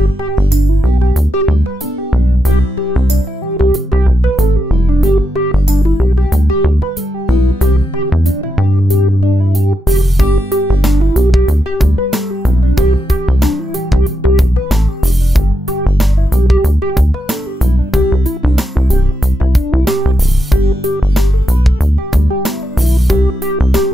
you